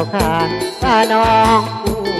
าวขานว่าน้อง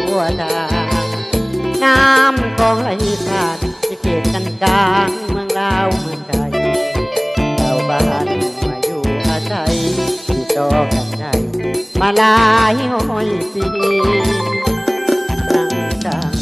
บัวดาน้ำคลองไหลผ่านที่เขตกันกลางเมืองลาวเมืองไทยชาบ้านมาอยู่อาศัยที่ต่อกันใจมาลายห้อยปีนั่งจ้าง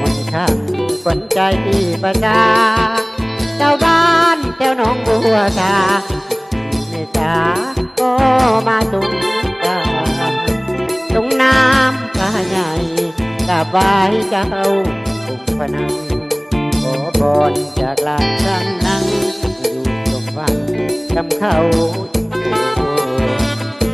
คนข้างคนใจที่ประจาเจ้าบ้านแถวหน้องบัวตาเมตตา มาตุงกาตรงน้ำพระใหญ่กราบไหว้เจ้าองค์พนังขอพรจากลานช่างนั่งอยู่ตรงวังคำเข้า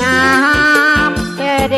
งามแค่เด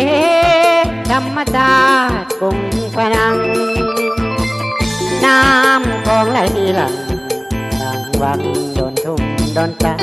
ธรรมชาติคงพนัง น้ำของไหลหลังต่างวังโดนทุ่ม โดนตา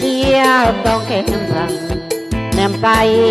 เดียวต้องเข็มพังแนมไป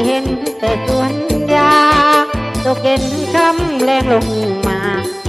เห็นแต่สวนยาตกเย็นคำแรงลงมา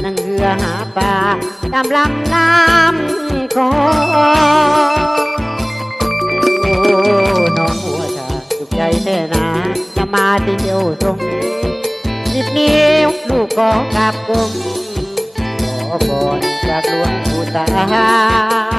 นั่งเรือหาปลาตามลำน้ำคอโอ้น้องหัวชาสุขใจแน่นาจะมาเที่ยวตรงสิบนิ้วลูกก็กลับกลมขอพรจากหลวงปู่ตา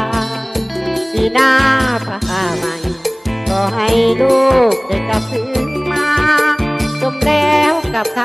สีหน้าผ้าใหม่ก็ให้ลูกได้กลับคืนมาจมแล้วกับค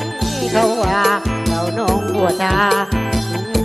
ำเขาว่าเราน้องบัวตา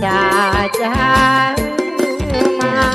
จะจะเมา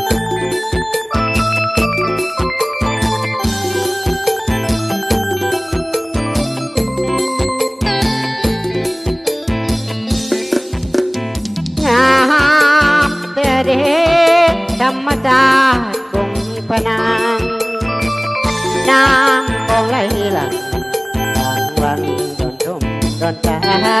ทุ่มโดนตา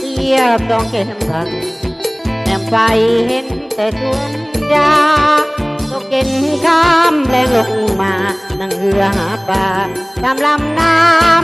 เทียบต้องเก็มทันแนมไปเห็นแต่สวนยาตกเย็นข้ามแรงลงมานั่งเรือหาปลาตามลำน้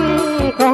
ำคอ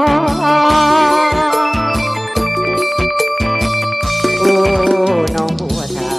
โอ้น้องบัวตา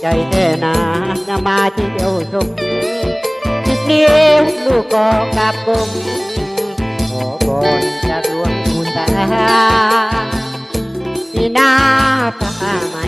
ใจแน่นาจะมาเที่ยวชมจิตเดียวลูกก็กลับกลมขอพรจากหลวง ปีหน้าผ้าใหม่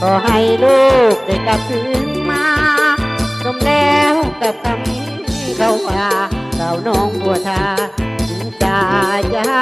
ขอให้ลูกได้กลับคืนมาสมแล้วกับคำเขาว่าเราน้องบัวทาถึงจะยา